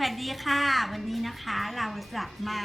สวัสดีค่ะ วันนี้นะคะเราจะมา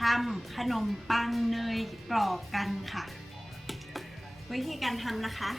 ทำขนมปังเนยกรอบกันค่ะ วิธีการทำนะคะ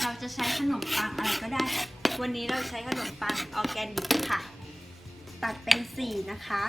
เราจะใช้ขนมปังอะไรก็ได้ วันนี้เราใช้ขนมปังออร์แกนิกค่ะ ตัดเป็นสี่นะคะ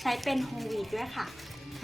ใช้เป็นโฮลวีด้วยค่ะ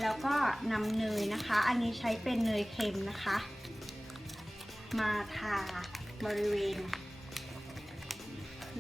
แล้วก็นำเนยนะคะ อันนี้ใช้เป็นเนยเค็มนะคะ มาทาบริเวณ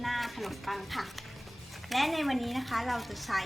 หน้าขนมปังค่ะ และในวันนี้นะคะเราจะใช้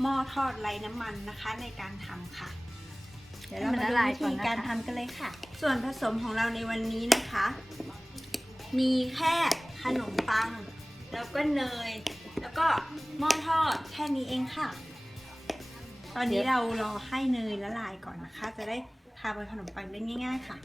หม้อทอดไร้น้ำมันนะคะในการทำค่ะ เดี๋ยวเรามาดูวิธีการทำกันเลยค่ะ ส่วนผสมของเราในวันนี้นะคะ มีแค่ขนมปัง แล้วก็เนย แล้วก็หม้อทอดแค่นี้เองค่ะ ตอนนี้เรารอให้เนยละลายก่อนนะคะ จะได้ทาบนขนมปังได้ง่าย ๆ ค่ะ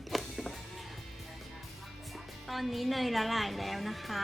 ตอนนี้เนยละลายแล้วนะคะ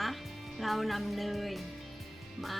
เรานำเนยมา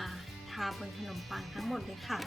ทาบนขนมปังทั้งหมดเลยค่ะ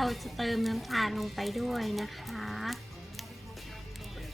เราจะเติมน้ำตาลลงไปด้วยนะคะ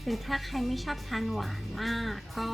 หรือถ้าใครไม่ชอบทานหวานมาก ก็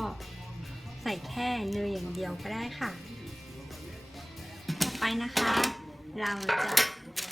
ใส่แค่เนยอย่างเดียวก็ได้ค่ะ ต่อไปนะคะ เราจะ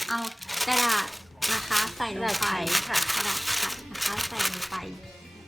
เอากระดาษนะคะใส่ลงไปค่ะ กระดาษไข่นะคะใส่ลงไป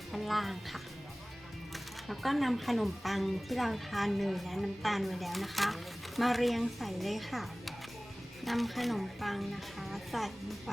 ด้านล่างค่ะ แล้วก็นำขนมปังที่เราทานเนยและน้ำตาลไว้แล้วนะคะ มาเรียงใส่เลยค่ะ นำขนมปังนะคะ ใส่ลงไป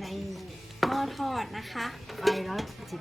ในหม้อทอดนะคะ ไปร้อยสิบ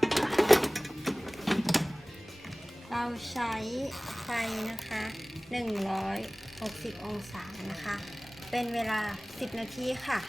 เราใช้ไฟนะคะ 160 องศานะคะ เป็นเวลา 10 นาทีค่ะ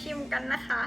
ชิมกันนะคะ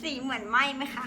สีเหมือนไหมไหมคะ